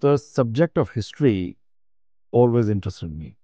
the subject of history always interested me.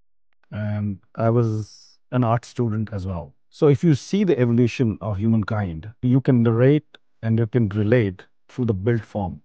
And I was an art student as well. So if you see the evolution of humankind, you can narrate and you can relate through the built form,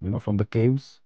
you know, from the caves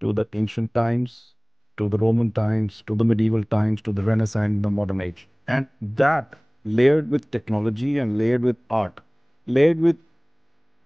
to the ancient times, to the Roman times, to the medieval times, to the Renaissance, the modern age. And that layered with technology and layered with art, layered with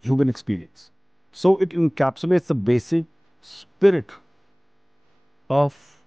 human experience. So it encapsulates the basic spirit of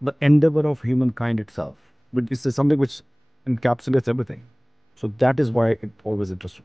the endeavor of humankind itself, which is something which encapsulates everything. So that is why it always interests me.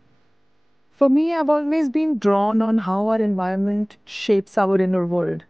For me, I've always been drawn on how our environment shapes our inner world.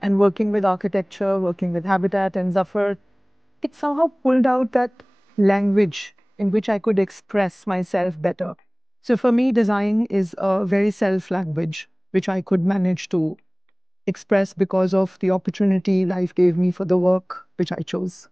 And working with architecture, working with Habitat and Zafar, it somehow pulled out that language in which I could express myself better. So for me, design is a very self language, which I could manage to express because of the opportunity life gave me for the work which I chose.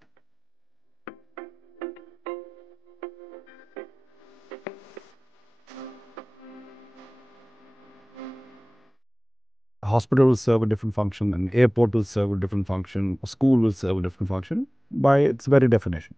A hospital will serve a different function, an airport will serve a different function, a school will serve a different function by its very definition.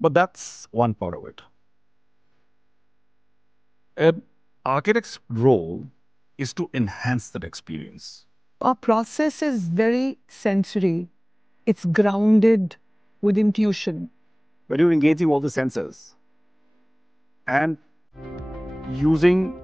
But that's one part of it. An architect's role is to enhance that experience. Our process is very sensory. It's grounded with intuition. When you're engaging all the senses and using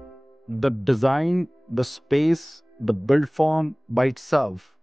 the design, the space, the built form by itself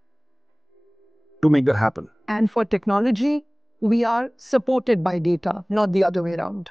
to make that happen. And for technology, we are supported by data, not the other way around.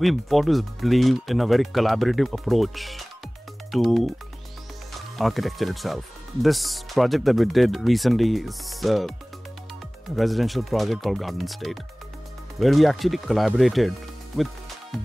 We always believe in a very collaborative approach to architecture itself. This project that we did recently is a residential project called Garden State, where we actually collaborated with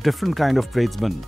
different kind of tradesmen,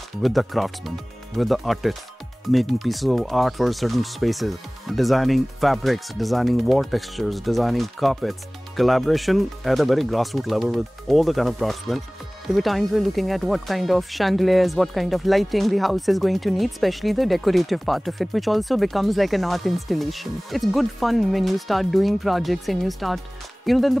with the craftsmen, with the artists, making pieces of art for certain spaces, designing fabrics, designing wall textures, designing carpets. Collaboration at a very grassroots level with all the kind of craftsmen there were times we're looking at what kind of chandeliers, what kind of lighting the house is going to need, especially the decorative part of it, which also becomes like an art installation. It's good fun when you start doing projects and you start, you know, then the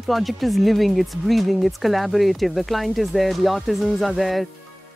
project is living, it's breathing, it's collaborative. The client is there, the artisans are there,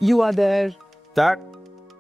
you are there. That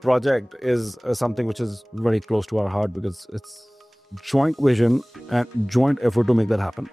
project is uh, something which is very close to our heart because it's joint vision and joint effort to make that happen.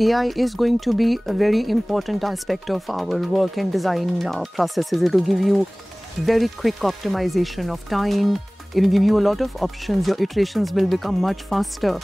AI is going to be a very important aspect of our work and design uh, processes. It will give you very quick optimization of time. It will give you a lot of options. Your iterations will become much faster.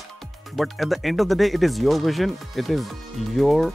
But at the end of the day, it is your vision, it is your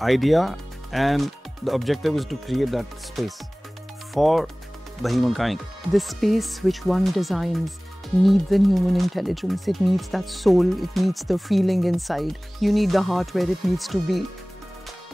idea, and the objective is to create that space for the humankind. The space which one designs needs an human intelligence. It needs that soul. It needs the feeling inside. You need the heart where it needs to be.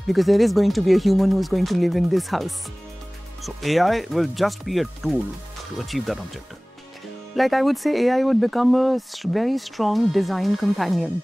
Because there is going to be a human who's going to live in this house. So AI will just be a tool to achieve that objective. Like I would say, AI would become a very strong design companion.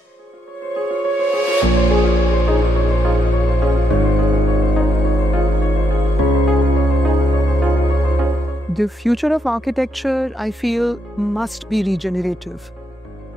The future of architecture, I feel, must be regenerative.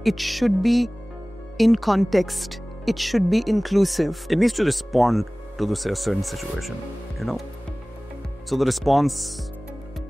It should be in context. It should be inclusive. It needs to respond to the certain situation, you know. So the response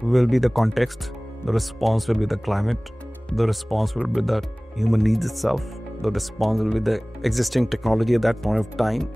will be the context. The response will be the climate. The response will be the human needs itself. The response will be the existing technology at that point of time.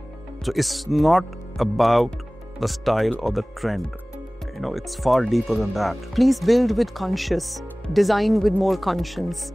So it's not about the style or the trend you know, it's far deeper than that. Please build with conscious, design with more conscience,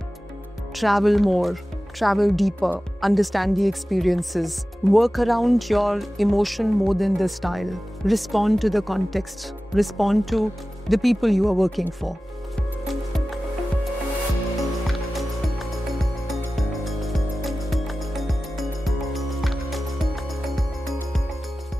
travel more, travel deeper, understand the experiences, work around your emotion more than the style, respond to the context, respond to the people you are working for.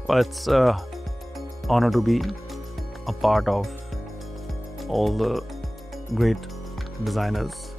Well, it's an uh, honor to be a part of all the great designers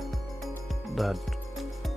that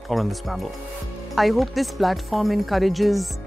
are on this panel. I hope this platform encourages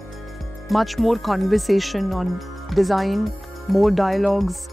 much more conversation on design, more dialogues,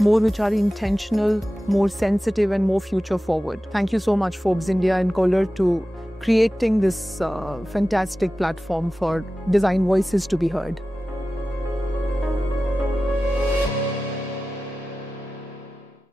more which are intentional, more sensitive, and more future forward. Thank you so much, Forbes India and Kohler, to creating this uh, fantastic platform for design voices to be heard.